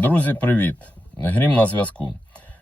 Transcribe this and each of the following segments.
Друзі, привіт! Грім на зв'язку.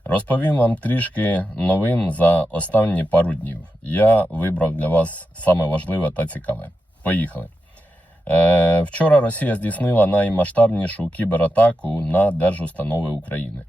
Розповім вам трішки новин за останні пару днів. Я вибрав для вас саме важливе та цікаве. Поїхали. Е, вчора Росія здійснила наймасштабнішу кібератаку на держустанови України.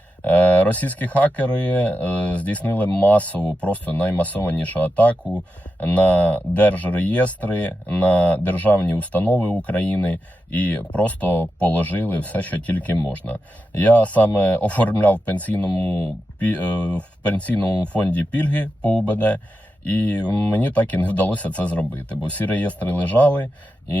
Е, російські хакери е, здійснили масову, просто наймасованішу атаку на держреєстри, на державні установи України і просто положили все, що тільки можна. Я саме оформляв в пенсійному е, в пенсійному фонді пільги по УБД. І мені так і не вдалося це зробити, бо всі реєстри лежали, і,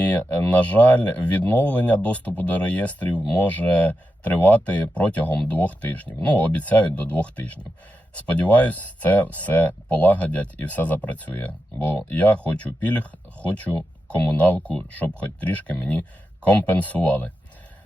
е, на жаль, відновлення доступу до реєстрів може тривати протягом двох тижнів. Ну, обіцяють до двох тижнів. Сподіваюсь, це все полагодять і все запрацює. Бо я хочу пільг, хочу комуналку, щоб хоч трішки мені компенсували.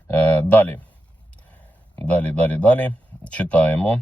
Е, далі. Далі, далі, далі. Читаємо.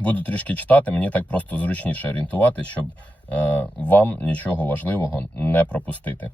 Буду трішки читати, мені так просто зручніше орієнтувати, щоб е, вам нічого важливого не пропустити.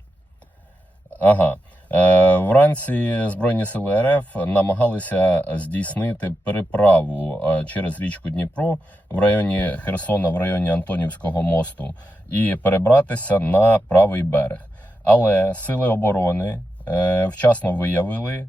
Ага. Е, вранці Збройні сили РФ намагалися здійснити переправу е, через річку Дніпро в районі Херсона, в районі Антонівського мосту, і перебратися на правий берег. Але сили оборони е, вчасно виявили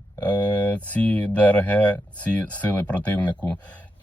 ці ДРГ, ці сили противнику,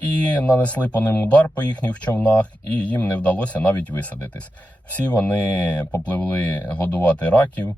і нанесли по ним удар по їхніх човнах, і їм не вдалося навіть висадитись. Всі вони попливли годувати раків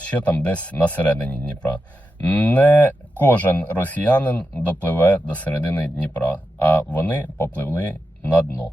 ще там десь на середині Дніпра. Не кожен росіянин допливе до середини Дніпра, а вони попливли на дно.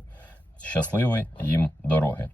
Щасливої їм дороги.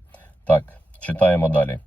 Так, читаємо далі.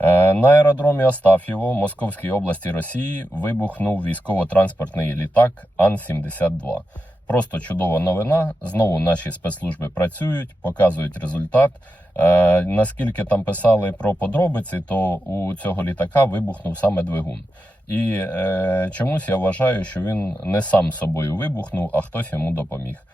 Е, На аеродромі Остаф'єво Московській області Росії вибухнув військово-транспортний літак Ан-72. Просто чудова новина. Знову наші спецслужби працюють, показують результат. Е, наскільки там писали про подробиці, то у цього літака вибухнув саме двигун. І е, чомусь я вважаю, що він не сам собою вибухнув, а хтось йому допоміг.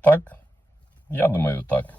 Так, я думаю, так.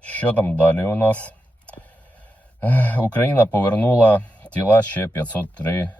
Що там далі у нас? Ех, Україна повернула тіла ще 503,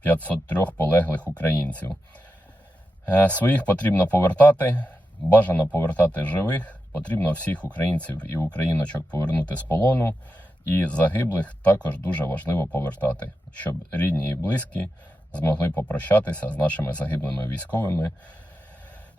503 полеглих українців. Е, Своїх потрібно повертати, бажано повертати живих. Потрібно всіх українців і україночок повернути з полону. І загиблих також дуже важливо повертати, щоб рідні і близькі змогли попрощатися з нашими загиблими військовими,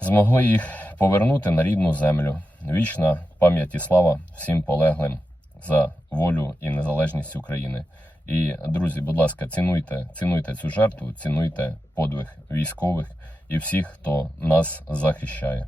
змогли їх повернути на рідну землю. Вічна пам'ять і слава всім полеглим за волю і незалежність України. І друзі, будь ласка, цінуйте, цінуйте цю жертву, цінуйте подвиг військових і всіх, хто нас захищає.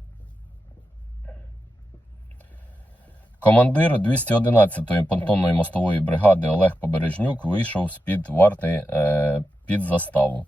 Командир 211-ї понтонної мостової бригади Олег Побережнюк вийшов з-під варти е, під заставу.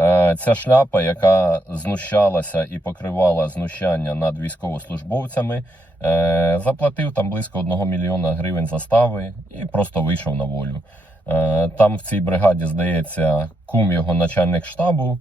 Е, ця шляпа, яка знущалася і покривала знущання над військовослужбовцями, е, заплатив там близько 1 мільйона гривень застави і просто вийшов на волю. Е, там в цій бригаді, здається, кум його начальник штабу,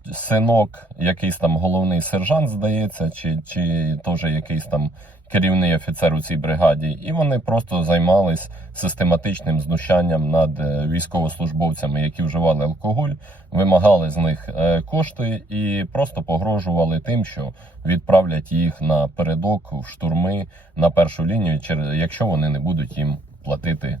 синок, якийсь там головний сержант, здається, чи, чи теж якийсь там керівний офіцер у цій бригаді, і вони просто займались систематичним знущанням над е, військовослужбовцями, які вживали алкоголь, вимагали з них е, кошти і просто погрожували тим, що відправлять їх на передок в штурми на першу лінію, якщо вони не будуть їм платити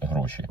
гроші.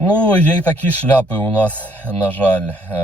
Ну, є й такі шляпи у нас, на жаль. Е,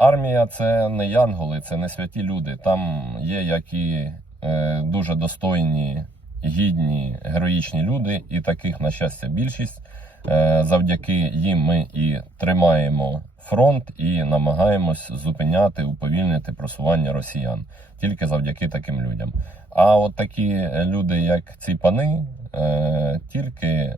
армія це не янголи, це не святі люди. Там є як і е, дуже достойні, гідні, героїчні люди, і таких, на щастя, більшість. Е, завдяки їм ми і тримаємо фронт і намагаємось зупиняти, уповільнити просування росіян тільки завдяки таким людям. А от такі люди, як ці пани, е, тільки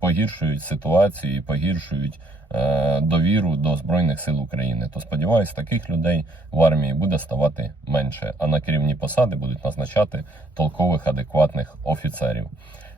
погіршують ситуацію і погіршують е, довіру до Збройних сил України. То сподіваюсь, таких людей в армії буде ставати менше, а на керівні посади будуть назначати толкових, адекватних офіцерів.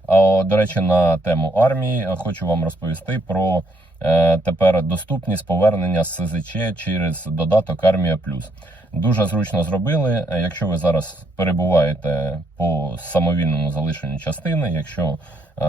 А до речі, на тему армії е, хочу вам розповісти про е, тепер доступність повернення з СЗЧ через додаток Армія Плюс. Дуже зручно зробили. Е, Якщо ви зараз перебуваєте по самовільному залишенню частини, якщо е,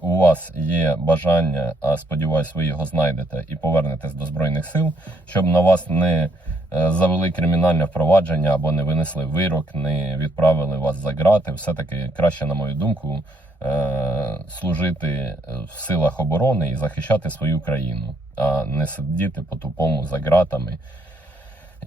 у вас є бажання, а сподіваюсь, ви його знайдете і повернетесь до Збройних сил, щоб на вас не е, завели кримінальне впровадження або не винесли вирок, не відправили вас за ґрати, все-таки краще, на мою думку, е, служити в силах оборони і захищати свою країну, а не сидіти по-тупому за ґратами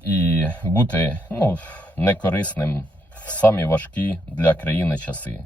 і бути ну, некорисним в самі важкі для країни часи. Е,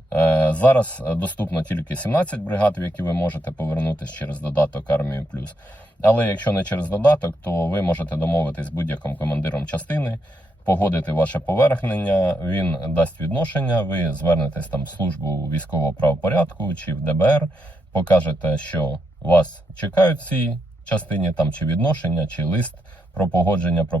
зараз доступно тільки 17 бригад, в які ви можете повернутися через додаток Армію Плюс. Але якщо не через додаток, то ви можете домовитись з будь-яким командиром частини, погодити ваше повернення, він дасть відношення, ви звернетесь там в службу військового правопорядку чи в ДБР, покажете, що вас чекають в цій частині, там чи відношення, чи лист про погодження про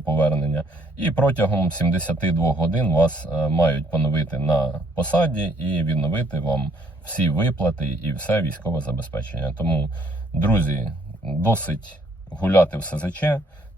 повернення. І протягом 72 годин вас е, мають поновити на посаді і відновити вам всі виплати і все військове забезпечення. Тому, друзі, досить гуляти в СЗЧ.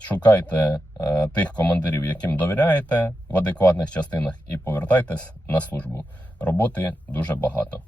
Шукайте е, тих командирів, яким довіряєте в адекватних частинах, і повертайтесь на службу. Роботи дуже багато.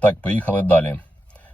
Так, поїхали далі.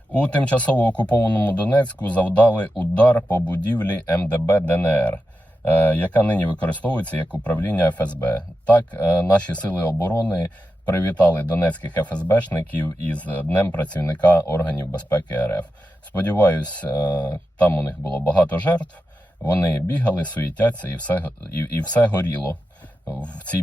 У тимчасово окупованому Донецьку завдали удар по будівлі МДБ ДНР, е, яка нині використовується як управління ФСБ. Так, е, наші сили оборони привітали донецьких ФСБшників із Днем працівника органів безпеки РФ. Сподіваюсь, е, там у них було багато жертв. Вони бігали, суїтяться, і все, і, і все горіло в цій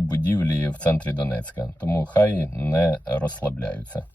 будівлі в центрі Донецька. Тому хай не розслабляються.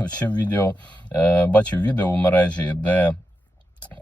Ще відео е, бачив відео в мережі, де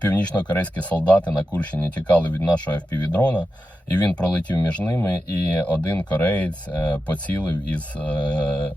північно-корейські солдати на Курщині тікали від нашого FPV-дрона, і він пролетів між ними, і один кореєць е, поцілив із е,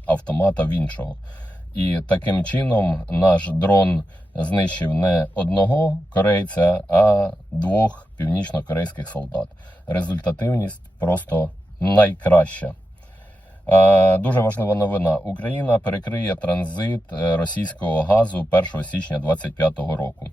автомата в іншого. І таким чином наш дрон знищив не одного корейця, а двох північно-корейських солдат. Результативність просто найкраща. Е, Дуже важлива новина. Україна перекриє транзит е, російського газу 1 січня 2025 року.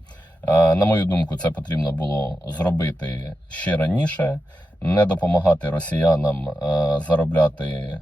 Е, На мою думку, це потрібно було зробити ще раніше, не допомагати росіянам заробляти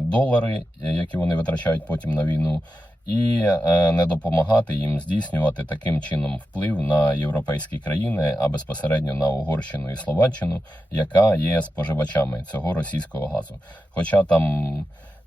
долари, які вони витрачають потім на війну, і е, не допомагати їм здійснювати таким чином вплив на європейські країни, а безпосередньо на Угорщину і Словаччину, яка є споживачами цього російського газу. Хоча там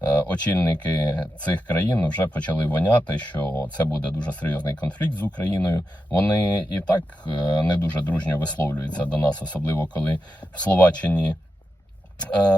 е, очільники цих країн вже почали воняти, що це буде дуже серйозний конфлікт з Україною. Вони і так е, не дуже дружньо висловлюються до нас, особливо коли в Словаччині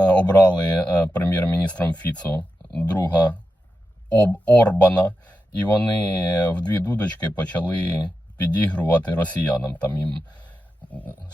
обрали прем'єр-міністром Фіцо друга об Орбана, і вони в дві дудочки почали підігрувати росіянам, там їм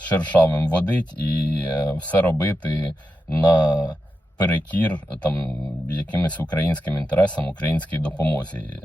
шершавим водить і е, все робити на перекір там якимось українським інтересам, українській допомозі.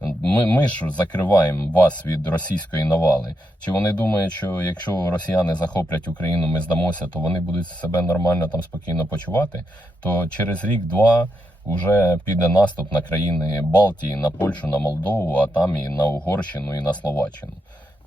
Ми, ми ж закриваємо вас від російської навали. Чи вони думають, що якщо росіяни захоплять Україну, ми здамося, то вони будуть себе нормально там спокійно почувати? То через рік-два вже піде наступ на країни Балтії, на Польщу, на Молдову, а там і на Угорщину, і на Словаччину.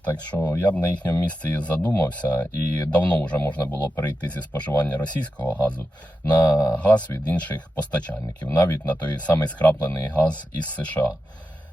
Так що я б на їхньому місці задумався, і давно вже можна було перейти зі споживання російського газу на газ від інших постачальників, навіть на той самий скраплений газ із США.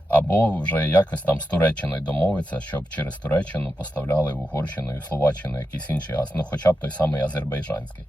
Або вже якось там з Туреччиною домовитися, щоб через Туреччину поставляли в Угорщину і в Словаччину якийсь інший газ, ну хоча б той самий азербайджанський.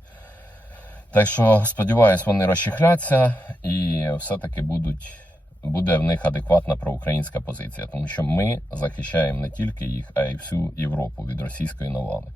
Так що сподіваюсь, вони розчехляться і все-таки будуть, буде в них адекватна проукраїнська позиція, тому що ми захищаємо не тільки їх, а й всю Європу від російської навали.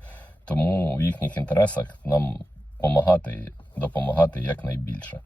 Тому в їхніх інтересах нам допомагати, допомагати якнайбільше.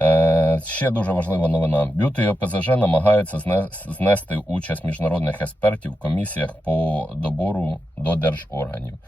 Е, ще дуже важлива новина. Бюти і ОПЗЖ намагаються знести участь міжнародних експертів в комісіях по добору до держорганів.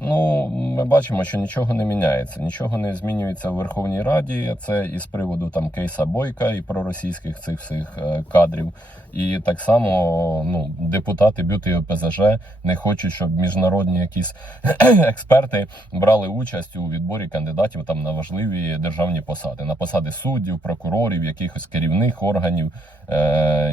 Ну, ми бачимо, що нічого не міняється, нічого не змінюється в Верховній Раді. Це із приводу там кейса Бойка і проросійських цих всіх е, кадрів. І так само ну, депутати бюти ОПЗЖ не хочуть, щоб міжнародні якісь експерти брали участь у відборі кандидатів там на важливі державні посади, на посади суддів, прокурорів, якихось керівних органів, е,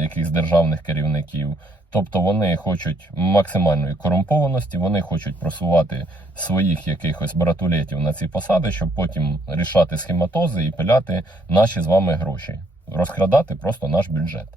якихось державних керівників. Тобто вони хочуть максимальної корумпованості, вони хочуть просувати своїх якихось братулетів на ці посади, щоб потім рішати схематози і пиляти наші з вами гроші, розкрадати просто наш бюджет,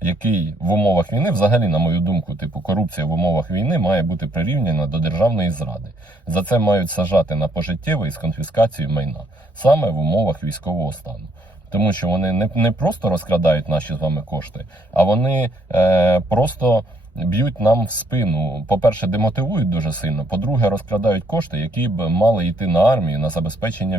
який в умовах війни, взагалі, на мою думку, типу корупція в умовах війни має бути прирівняна до державної зради. За це мають сажати на пожиттєво із конфіскацією майна саме в умовах військового стану. Тому що вони не, не просто розкрадають наші з вами кошти, а вони е, просто б'ють нам в спину. По-перше, демотивують дуже сильно. По-друге, розкрадають кошти, які б мали йти на армію на забезпечення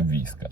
війська.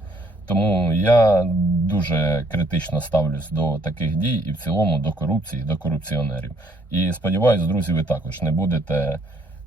Тому я дуже критично ставлюсь до таких дій і в цілому до корупції, до корупціонерів. І сподіваюсь, друзі, ви також не будете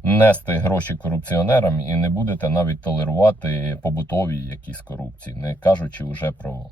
нести гроші корупціонерам і не будете навіть толерувати побутові якісь корупції, не кажучи вже про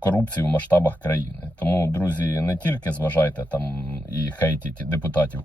корупцію в масштабах країни. Тому, друзі, не тільки зважайте там і хейтіть депутатів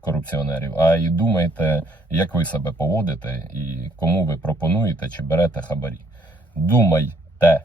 корупціонерів, а і думайте, як ви себе поводите і кому ви пропонуєте чи берете хабарі. Думайте.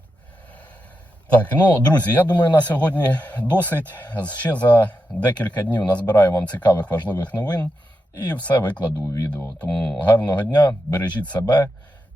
Так, ну друзі, я думаю, на сьогодні досить. Ще за декілька днів назбираю вам цікавих важливих новин і все викладу у відео. Тому гарного дня, бережіть себе.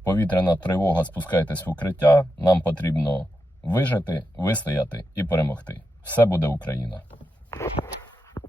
Повітряна тривога, спускайтесь в укриття. Нам потрібно вижити, вистояти і перемогти. Все буде Україна.